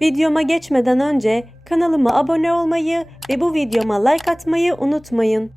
Videoma geçmeden önce kanalıma abone olmayı ve bu videoma like atmayı unutmayın.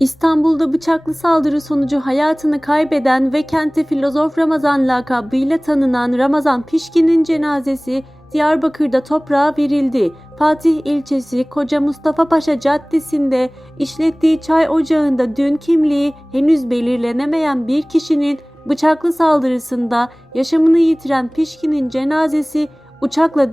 İstanbul'da bıçaklı saldırı sonucu hayatını kaybeden ve kentte filozof Ramazan lakabıyla tanınan Ramazan Pişkin'in cenazesi Diyarbakır'da toprağa verildi. Fatih ilçesi Koca Mustafa Paşa Caddesi'nde işlettiği çay ocağında dün kimliği henüz belirlenemeyen bir kişinin bıçaklı saldırısında yaşamını yitiren Pişkin'in cenazesi uçakla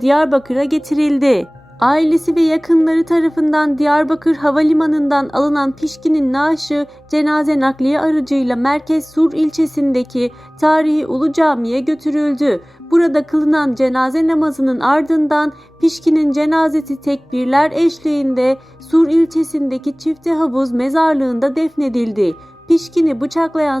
Diyarbakır'a getirildi. Ailesi ve yakınları tarafından Diyarbakır Havalimanı'ndan alınan Pişkin'in naaşı cenaze nakliye aracıyla Merkez Sur ilçesindeki tarihi Ulu Cami'ye götürüldü. Burada kılınan cenaze namazının ardından Pişkin'in cenazesi tekbirler eşliğinde Sur ilçesindeki Çifte Havuz mezarlığında defnedildi. Pişkin'i bıçaklayan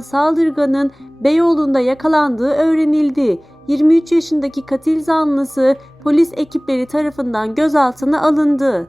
saldırganın Beyoğlu'nda yakalandığı öğrenildi. 23 yaşındaki katil zanlısı polis ekipleri tarafından gözaltına alındı.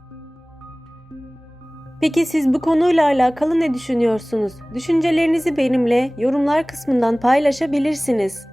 Peki siz bu konuyla alakalı ne düşünüyorsunuz? Düşüncelerinizi benimle yorumlar kısmından paylaşabilirsiniz.